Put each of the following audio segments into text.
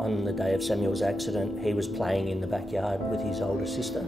On the day of Samuel's accident, he was playing in the backyard with his older sister.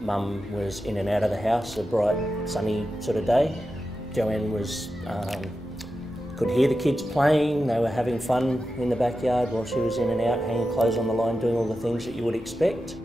Mum was in and out of the house, a bright, sunny sort of day. Joanne was um, could hear the kids playing. They were having fun in the backyard while she was in and out, hanging clothes on the line, doing all the things that you would expect.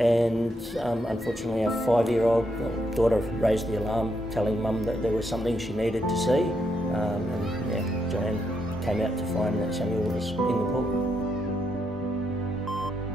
And um, unfortunately, our five-year-old daughter raised the alarm, telling mum that there was something she needed to see. Um, and yeah, Joanne came out to find that Samuel was in the pool.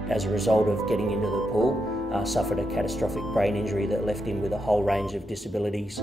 As a result of getting into the pool, uh, suffered a catastrophic brain injury that left him with a whole range of disabilities.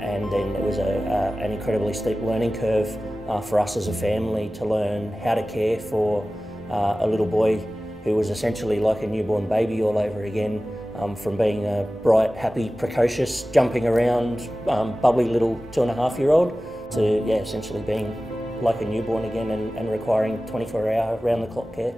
And then it was a, uh, an incredibly steep learning curve uh, for us as a family to learn how to care for uh, a little boy who was essentially like a newborn baby all over again. Um, from being a bright, happy, precocious, jumping around, um, bubbly little two and a half year old to yeah, essentially being like a newborn again and, and requiring 24 hour round the clock care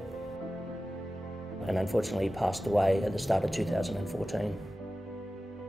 and unfortunately passed away at the start of 2014.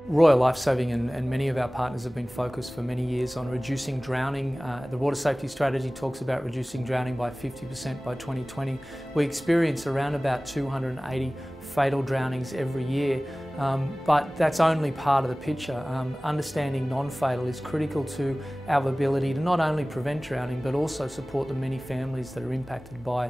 Royal Lifesaving and, and many of our partners have been focused for many years on reducing drowning. Uh, the water safety strategy talks about reducing drowning by 50% by 2020. We experience around about 280 fatal drownings every year, um, but that's only part of the picture. Um, understanding non-fatal is critical to our ability to not only prevent drowning but also support the many families that are impacted by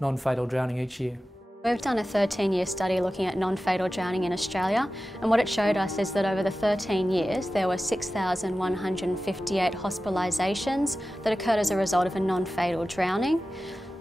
non-fatal drowning each year. We've done a 13 year study looking at non-fatal drowning in Australia and what it showed us is that over the 13 years there were 6,158 hospitalisations that occurred as a result of a non-fatal drowning.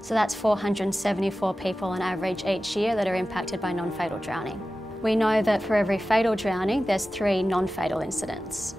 So that's 474 people on average each year that are impacted by non-fatal drowning. We know that for every fatal drowning there's three non-fatal incidents.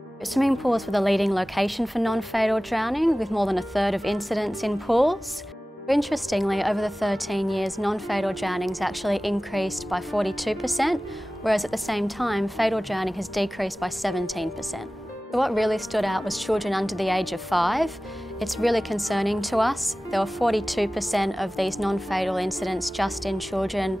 Swimming pools were the leading location for non-fatal drowning with more than a third of incidents in pools. Interestingly, over the 13 years, non-fatal drownings actually increased by 42%, whereas at the same time, fatal drowning has decreased by 17%. So what really stood out was children under the age of five. It's really concerning to us. There were 42% of these non-fatal incidents just in children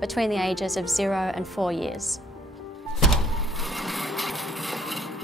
between the ages of zero and four years.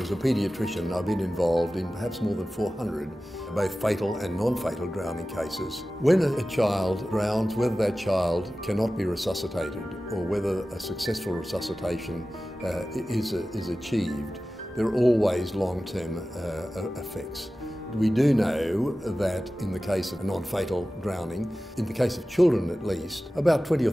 As a paediatrician, I've been involved in perhaps more than 400 both fatal and non-fatal drowning cases. When a child drowns, whether that child cannot be resuscitated or whether a successful resuscitation uh, is, uh, is achieved, there are always long-term uh, effects. We do know that in the case of non-fatal drowning, in the case of children at least, about 20 or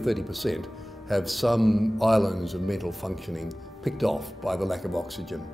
30% have some islands of mental functioning picked off by the lack of oxygen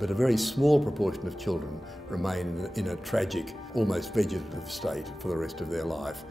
but a very small proportion of children remain in a, tragic, almost vegetative state for the rest of their life.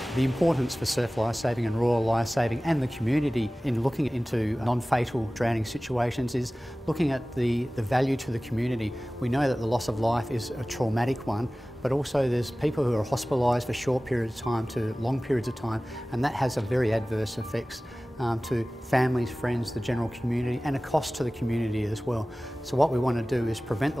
The importance for Surf Life Saving and Royal Life Saving and the community in looking into non-fatal drowning situations is looking at the, the value to the community. We know that the loss of life is a traumatic one, but also there's people who are hospitalised for short periods of time to long periods of time, and that has a very adverse effects um, to families, friends, the general community, and a cost to the community as well. So what we want to do is prevent the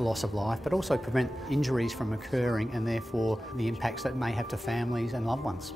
loss of life, but also prevent injuries from occurring and therefore the impacts that may have to families and loved ones.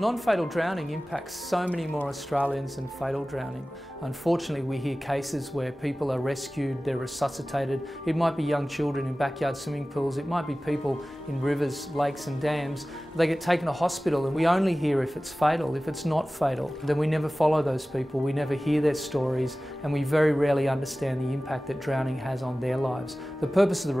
Non-fatal drowning impacts so many more Australians than fatal drowning. Unfortunately, we hear cases where people are rescued, they're resuscitated. It might be young children in backyard swimming pools, it might be people in rivers, lakes and dams. They get taken to hospital and we only hear if it's fatal. If it's not fatal, then we never follow those people, we never hear their stories and we very rarely understand the impact that drowning has on their lives. The purpose of the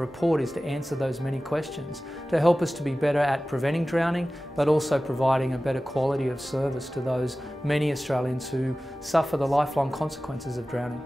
report is to answer those many questions, to help us to be better at preventing drowning, but also providing a better quality of service to those many Australians who suffer the lifelong consequences of drowning.